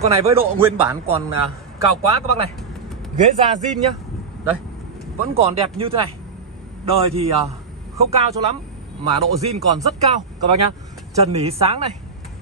con này với độ nguyên bản còn à, cao quá các bác này. Ghế da zin nhá. Đây vẫn còn đẹp như thế này. Đời thì à, không cao cho lắm mà độ zin còn rất cao các bác nhá. Trần nỉ sáng này.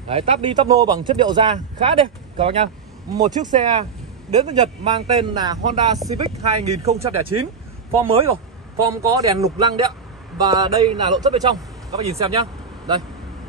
Đấy tắp đi tắp nô bằng chất liệu da khá đẹp các bác nhá. Một chiếc xe đến từ Nhật mang tên là Honda Civic 2009 form mới rồi form có đèn lục lăng đấy ạ. Và đây là nội thất bên trong các bác nhìn xem nhá. Đây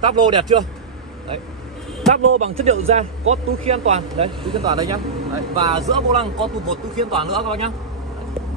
táp lô đẹp chưa? Đấy táp lô bằng chất liệu da có túi khí an toàn. Đấy túi khí an toàn đây nhá. Đấy. và giữa vô lăng có một túi khí an toàn nữa các bác nhá.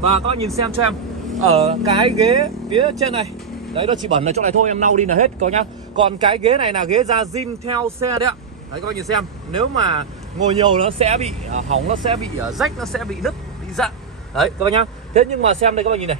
Và các bác nhìn xem cho em. Ở cái ghế phía trên này. Đấy nó chỉ bẩn ở chỗ này thôi em lau đi là hết có nhá. Còn cái ghế này là ghế da zin theo xe đấy ạ. Đấy các bác nhìn xem. Nếu mà ngồi nhiều nó sẽ bị à, hỏng nó sẽ bị à, rách nó sẽ bị nứt bị dạn. Đấy các bác nhá. Thế nhưng mà xem đây các bác nhìn này.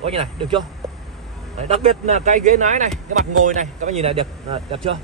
Các bác nhìn này được chưa? Đấy, đặc biệt là cái ghế lái này cái mặt ngồi này các bác nhìn này đẹp đẹp chưa?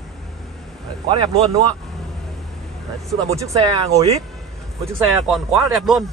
Đấy, quá đẹp luôn đúng không ạ? Đấy, sự là một chiếc xe ngồi ít. Một chiếc xe còn quá là đẹp luôn.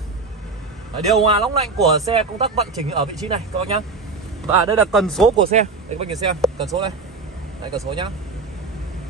Đấy, điều hòa nóng lạnh của xe công tắc vận chỉnh ở vị trí này các bác nhá. Và đây là cần số của xe. Đây các bác nhìn xem cần số đây. Đây cần số nhá.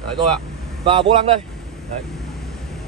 Đấy rồi ạ. Và vô lăng đây. Đấy.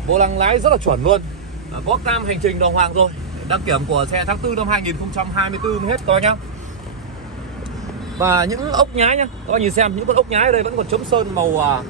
Vô lăng lái rất là chuẩn luôn. À, có cam hành trình đồng hoàng rồi. Đăng kiểm của xe tháng 4 năm 2024 mới hết coi nhá. Và những ốc nhái nhá. Các bạn nhìn xem những con ốc nhái ở đây vẫn còn chấm sơn màu à,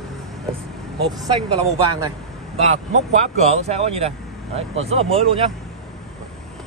màu xanh và là màu vàng này. Và móc khóa cửa của xe các bác nhìn này. Đấy còn rất là mới luôn nhá.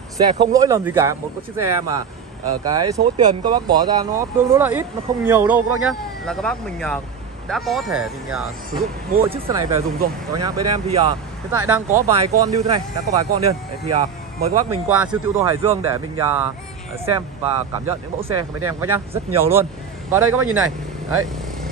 Xe không lỗi lầm gì cả. Một chiếc xe mà uh, cái số tiền các bác bỏ ra nó tương đối là ít nó không nhiều đâu các bác nhá. Là các bác mình uh, đã có thể mình uh, ờ, sử dụng mua chiếc xe này về dùng rồi các bác nhá. Bên em thì uh, hiện tại đang có vài con như thế này đã có vài con điên. Thì uh, mời các bác mình qua siêu thị ô tô Hải Dương để mình uh, xem và cảm nhận những mẫu xe của bên em các bác nhá. Rất nhiều luôn. Và đây các bác nhìn này. Đấy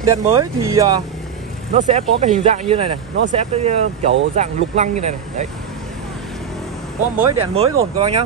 đèn mới thì uh, nó sẽ có cái hình dạng như này này. Nó sẽ cái ờ, kiểu dạng lục lăng như này này. Đấy. Có mới đèn mới rồi các bác nhá.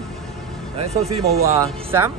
Đấy sơ si màu uh, xám.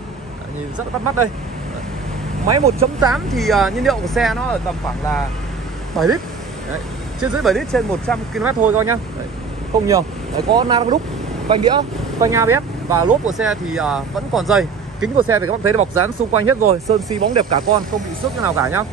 Nhìn rất bắt mắt đây. Máy 1.8 thì uh, nhiên liệu của xe nó ở tầm khoảng là 7 lít. Đấy. trên dưới 7 lít trên 100 km thôi các bác nhá. Đấy. không nhiều. Đấy, có na đúc phanh đĩa phanh ABS và lốp của xe thì uh, vẫn còn dày. Kính của xe thì các bạn thấy là bọc dán xung quanh hết rồi. Sơn xi si bóng đẹp cả con không bị xước cái nào cả nhá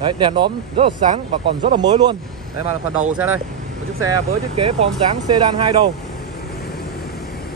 đấy, đèn đóm rất là sáng và còn rất là mới luôn. Đây mà là phần đầu của xe đây. Một chiếc xe với thiết kế form dáng sedan hai đầu.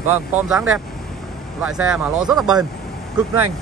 Vâng form dáng đẹp. Loại xe mà nó rất là bền, cực nhanh.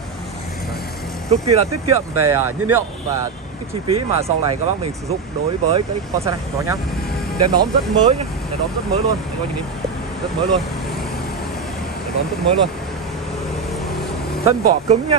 Cực kỳ là tiết kiệm về à, nhiên liệu và cái chi phí mà sau này các bác mình sử dụng đối với cái con xe này. Đó nhá. Đèn đóm rất mới nhá. Đèn đóm rất mới luôn. Coi nhìn đi. Rất mới luôn. Đèn đóm rất mới luôn. Thân vỏ cứng nhá.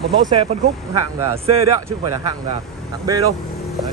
Một mẫu xe phân khúc hạng à, C đấy ạ, chứ không phải là hạng là hạng B đâu. Đấy.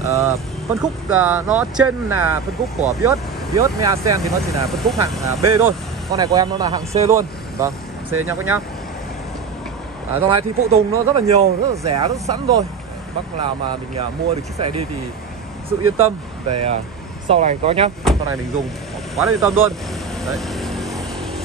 Uh, phân khúc uh, nó trên là phân khúc của Vios. Vios Measen thì nó chỉ là phân khúc hạng uh, B thôi. Con này của em nó là hạng C luôn. Vâng C nha các nhá à, dòng này thì phụ tùng nó rất là nhiều rất là rẻ rất sẵn rồi. Bác nào mà mình uh, mua được chiếc xe đi thì sự yên tâm về uh, sau này có nhá. Sau này mình dùng quá là yên tâm luôn. Đấy.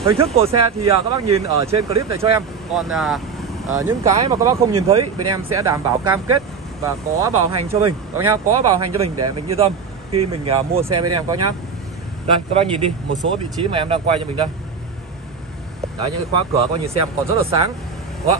Hình thức của xe thì uh, các bác nhìn ở trên clip này cho em. Còn uh, à, những cái mà các bác không nhìn thấy bên em sẽ đảm bảo cam kết và có bảo hành cho mình. Các nhá có bảo hành cho mình để mình yên tâm khi mình à, mua xe bên em các nhá. Đây các bác nhìn đi một số vị trí mà em đang quay cho mình đây. Đấy những cái khóa cửa các bác nhìn xem còn rất là sáng. Đó.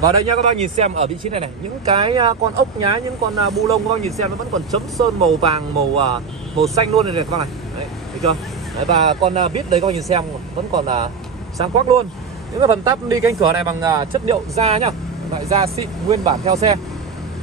Và đây nha các bác nhìn xem ở vị trí này này Những cái ờ, con ốc nhá, những con bu lông các bác nhìn xem nó vẫn còn chấm sơn màu vàng, màu màu xanh luôn này, này các bác này. Đấy, thấy chưa? Đấy, và con biết đấy các bác nhìn xem vẫn còn là sáng quắc luôn. Những cái phần tắp đi cánh cửa này bằng à, chất liệu da nhá. Loại da xịn nguyên bản theo xe.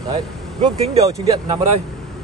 Đấy, gương kính điều chỉnh điện nằm ở đây.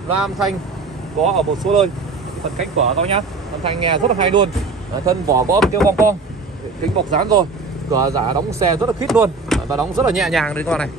Loa âm thanh có ở một số nơi. Phần cánh cửa thôi nhá. Âm thanh nghe rất là hay luôn. Đấy, Thân vỏ có một cái bong bong. Kính bọc dán rồi. Cửa giả đóng xe rất là khít luôn. Và đóng rất là nhẹ nhàng đấy con này.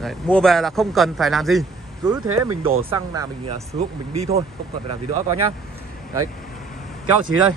Đấy, mua về là không cần phải làm gì. Cứ thế mình đổ xăng là mình uh, sử dụng mình đi thôi. Không cần phải làm gì nữa các nhá. Đấy keo chỉ đây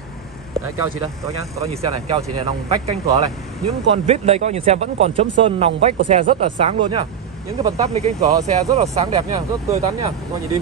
đấy, keo chỉ đây các nhá các bác nhìn xe này, keo chỉ này, nòng vách cánh cửa này. Những con vít đây, các bác nhìn xem vẫn còn chấm sơn, nòng vách của xe rất là sáng luôn nhá. Những cái phần tắp lên cánh cửa xe rất là sáng đẹp nhá, rất tươi tắn nhá. Các bác nhìn đi.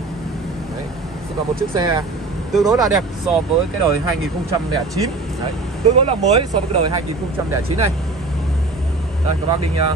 Đấy là một chiếc xe tương đối là đẹp so với cái đời 2009 đấy, tương đối là mới so với cái đời 2009 này. Đây, các bác đinh à,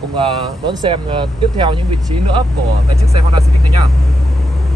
cùng à, đón xem à, tiếp theo những vị trí nữa của cái chiếc xe Honda Civic này nhá.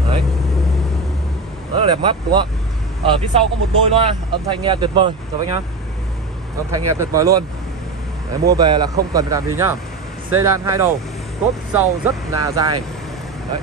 Đấy. Rất là đẹp mắt, đúng không ạ? Ở phía sau có một đôi loa âm thanh nghe tuyệt vời. Các anh em, âm thanh nghe tuyệt vời luôn. Đấy, mua về là không cần làm gì nhá. Sedan hai đầu cốp sau rất là dài. Đấy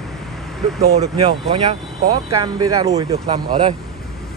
đựng đồ được nhiều các nhá. Có camera lùi được nằm ở đây.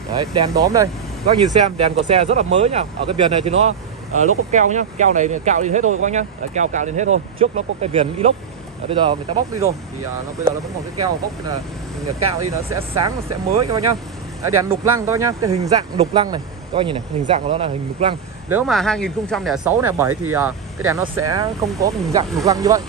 Đấy đèn đóm đây. Các anh nhìn xem đèn của xe rất là mới nhá. Ở cái viền này thì nó uh, nó có keo nhá. Keo này cạo đi hết thôi các anh nhá. Đấy, keo cạo lên hết thôi. Trước nó có cái viền inox. À, bây giờ người ta bóc đi rồi. Thì à, nó bây giờ nó vẫn còn cái keo bóc là ừ, cạo đi nó sẽ sáng nó sẽ mới các bác nhá đấy, đèn đục lăng các bác nhá. Cái hình dạng đục lăng này. Các bác nhìn này hình dạng của nó là hình đục lăng. Nếu mà 2006 này 7 thì uh, cái đèn nó sẽ không có hình dạng đục lăng như vậy.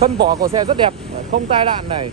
Thân vỏ của xe rất đẹp. Không tai nạn này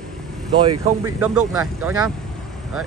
rồi không bị đâm đụng này các bác nhá. Đấy.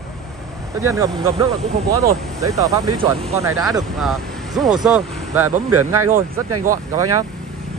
Tất nhiên ngập ngập nước là cũng không có rồi. Giấy tờ pháp lý chuẩn. Con này đã được uh, rút hồ sơ về bấm biển ngay thôi. Rất nhanh gọn các bác nhá.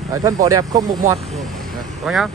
Đấy, thân vỏ đẹp không mục mọt. Các bác nhá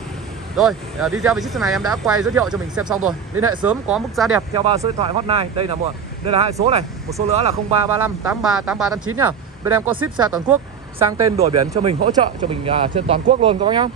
rồi à, đi theo về chiếc xe này em đã quay giới thiệu cho mình xem xong rồi. Liên hệ sớm có mức giá đẹp theo ba số điện thoại hotline. Đây là một đây là hai số này. Một số nữa là 0335 83 8389 nhá. Bên em có ship xe toàn quốc sang tên đổi biển cho mình hỗ trợ cho mình uh, trên toàn quốc luôn các bác nhá.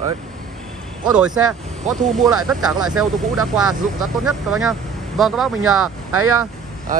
Đấy. có đổi xe có thu mua lại tất cả các loại xe ô tô cũ đã qua sử dụng giá tốt nhất các bác nhá. Vâng các bác mình uh, hãy uh,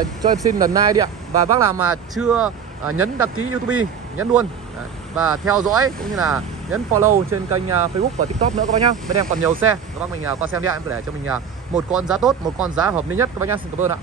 uh, cho em xin lần này đi ạ. Và bác nào mà chưa à, nhấn đăng ký YouTube nhấn luôn. Đấy. Và theo dõi cũng như là nhấn follow trên kênh uh, Facebook và TikTok nữa các bác nhá. Bên em còn nhiều xe các bác mình uh, qua xem đi ạ em để cho mình uh, một con giá tốt một con giá hợp lý nhất. Các bác nhá xin cảm ơn ạ.